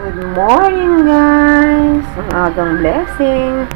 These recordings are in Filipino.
Good morning, guys! Ang agang blessing.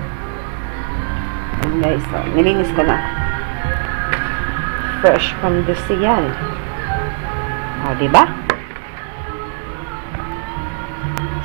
Ayan, guys, so, nilinis ko na. Fresh from the sea yan. O, diba?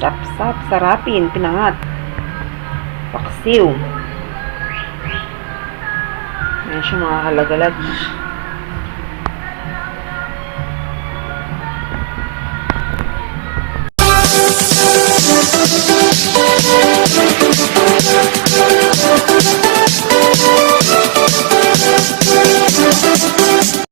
Sap-sap, sarapin, pinangat. Paksiw. Ayan siya mga halagalag.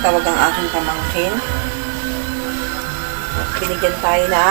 Nagtawag ang aking pamangkin. Binigyan tayo na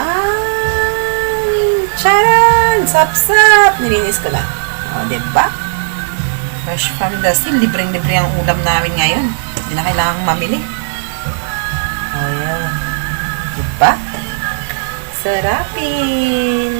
Charan! Sap-sap! Nilinis ko na. O, diba? Fresh from the sea. Libreng-libre ang ulam namin ngayon. Hindi na kailangang mamili. O, yan. Diba? Sarapin!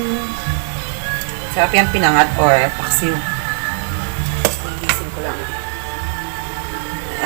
Sarap yan pinangat or paksiw.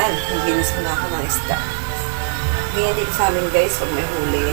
Ayan, naginis ko na ako ng isda. Ganyan dito sa amin guys, pag may huli.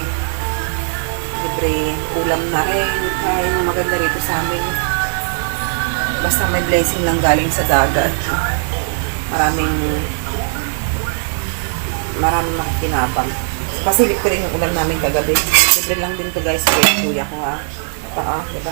Libre, ulam na rin. Kaya yung maganda rito sa amin. Basta may blessing lang galing sa dagat. Maraming maraming makikinabang. Pasilip ko rin yung ulam namin kagabi. Libre lang din to guys, kay kuya ko ha. Ah, diba?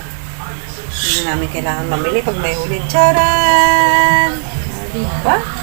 Hindi namin kailangan mamili pag may huli. Charan! Diba?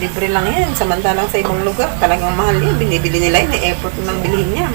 Libre lang yan. Samantalang sa ibang lugar, talagang mahal yan. Binibili nila yun. Effort nang bilhin yan.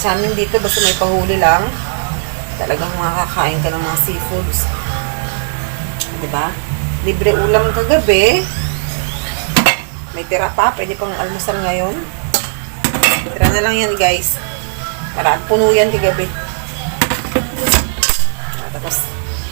Sa amin dito, basta may pahuli lang, talagang makakain ka ng mga seafoods. Diba? Libre ulam kagabi. May tira pa. Pwede pang almusal ngayon. Tira na lang yan, guys. Parang puno yan kagabi. Tapos,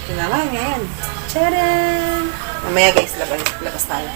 yun na nga, ngayon. Tcharan! Mamaya guys, labas, labas tayo.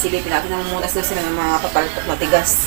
Silipin natin ang munas na sila ng mga papaltok na tigas.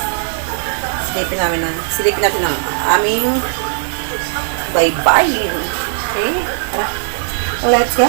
Silipin namin ng, silipin natin ng aming bye-bye. Okay? Tara. Let's go!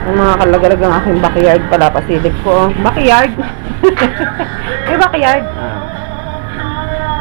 Ang mga kalagalag ang aking backyard pala, pasilip ko. Backyard? May backyard?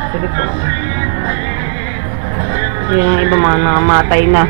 Silip ko. Yan ang iba mga nakamatay na.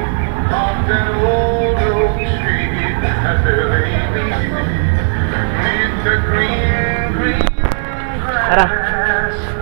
Tara.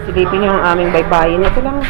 Silipin ang aming baybayin. Ito lang.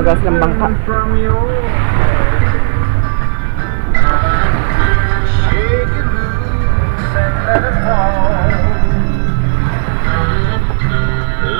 Sumagas ng bangka.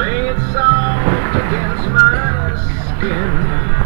Lay it soft against my skin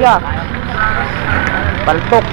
kuya. Paltok.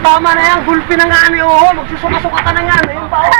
Tama na yan, gulpi na nga ni Oho. Magsusuka-sukatan na nga. Ayun pa, oh.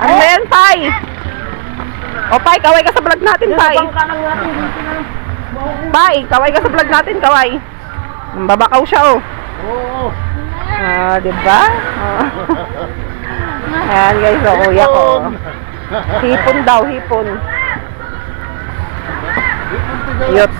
Ano ba yan, Pai? O, Pai, kaway ka sa vlog natin, Pai. Bangka lang natin, gulpi na. Pai, kaway ka sa vlog natin, kaway. Babakaw siya, oh. Oo. Ah, di ba? Oh. Ayan, guys, oh, kuya ko. oh. Hipon daw, hipon. Yot.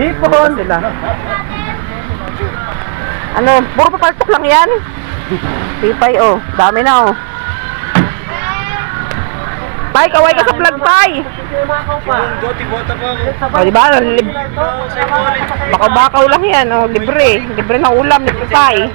Hipon. Sila. Ano, puro papaltok lang yan. Tipay, oh. Dami na, oh. Pai, kaway ka sa vlog, Pai. O, di ba? Lib- Bakaw-bakaw lang yan, oh. Libre. Libre na ulam, libre Pai.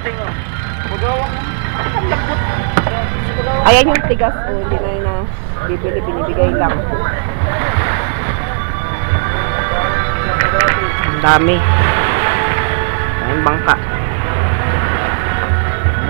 Ayan yung tigas, oh. Hindi na yun na bibili, binibigay lang. Ang dami. Ayun, bangka.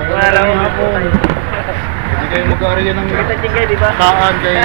Wala mo nga po. Hindi kayo mag-aaral yan ng Kita chingay, di ba? kaan kay...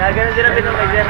Gagano din ang pinamay sir.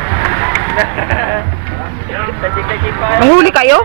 Chingay pa. Manghuli kayo?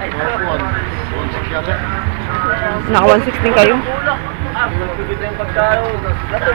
Ay, One. One six yata. Naka 116 kayo? Ah, yung pagkaro. Lato.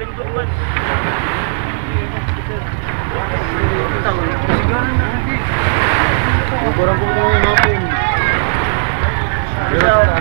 Lingkod man. Kukurang ko na yung hapon.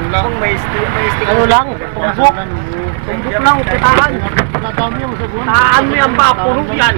Ang lang. Kung may stick, may stick. Ano lang? Tumbok. Tumbok lang, putahan. Taan mo yan ba? Puro yan.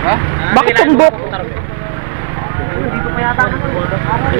Ha? Bakit tumbok?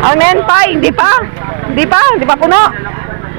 Ano na yan, Pai? Hindi pa? Hindi pa? Hindi pa puno?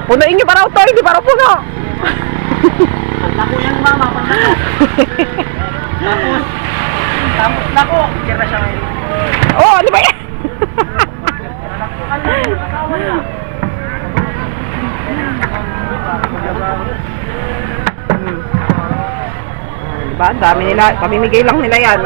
Punuin nyo pa raw to, hindi pa raw puno. Lako yan mama. Tapos, tapos lako. Kira siya ngayon. oh, ano ba yan? Diba? Dami nila. Pamimigay lang nila yan.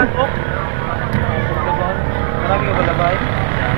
Marami ka ba?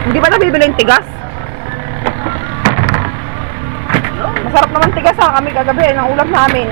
Hindi ba nabibili yung tigas? Masarap naman tigas ha. Kami kagabi, ng ulam namin.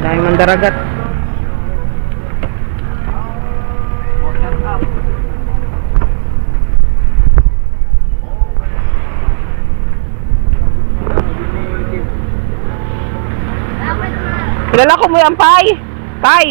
Dahil mandaragat. Kilala ko mo yan, Pai. Pai.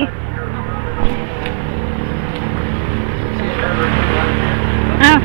Ah.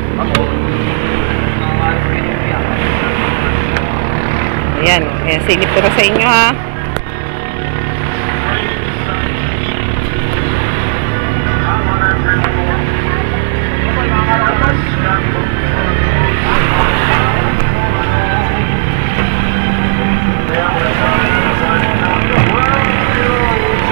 Ayan, ayan, singit ko sa inyo ha.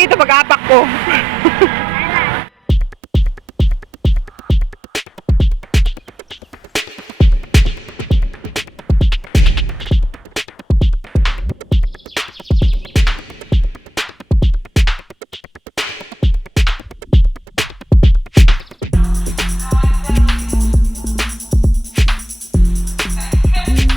Dito pag apak ko.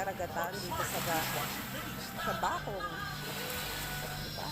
Karagatan dito sa ba sa Bakong. Diba?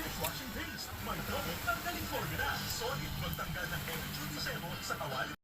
Dishwashing paste. May double tanggaling formula. Solid magtanggal ng heavy duty sebo sa kawali.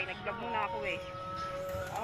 Tagaytay. Nag-vlog muna ako eh.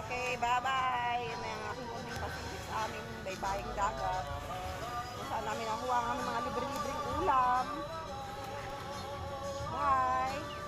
Okay, bye-bye. Yan na yung aking unang pasigit sa aming baybayang dagat. Kung saan namin nakuha ng mga libre-libreng ulam. Bye!